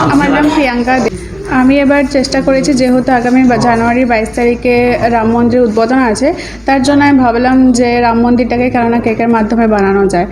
আমার নাম প্রিয়াঙ্কা দে আমি এবার চেষ্টা করেছি, যেহেতু আগামী জানুয়ারির বাইশ তারিখে রাম মন্দির উদ্বোধন আছে, তার জন্য আমি ভাবলাম যে রাম মন্দিরটাকে কেননা কেকের মাধ্যমে বানানো যায়।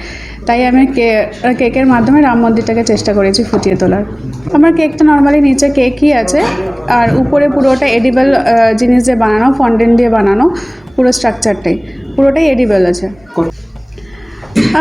তাই আমি কে- কেকের মাধ্যমে রাম মন্দিরটাকে চেষ্টা করেছি ফুটিয়ে তোলার। আমার কেক তো নর্মালি নিচে কেকই আছে, আর উপরে পুরোটা এডিবল জিনিস দিয়ে বানানো ফন্ডেন্ট দিয়ে বানানো, পুরো স্ট্রাকচারটাই পুরোটাই এডিবল আছে।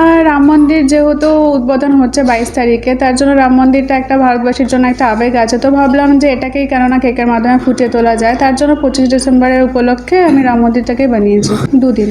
আর রাম মন্দির যেহেতু উদ্বোধন হচ্ছে বাইশ তারিখে তার জন্য রাম মন্দিরটা একটা ভারতবাসীর জন্য একটা আবেগ আছে। তো ভাবলাম যে এটাকেই কেননা কেকের মাধ্যমে ফুটিয়ে তোলা যায় তার জন্য পঁচিশ ডিসেম্বরের উপলক্ষে আমি রাম মন্দিরটাকে বানিয়েছি দুদিন।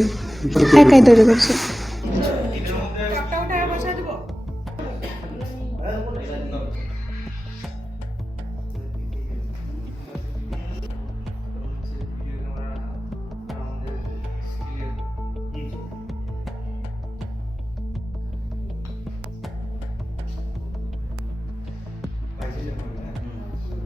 একাই তৈরি করছি।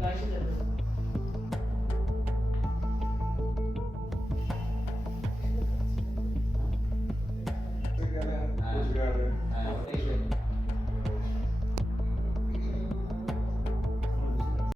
Bence de.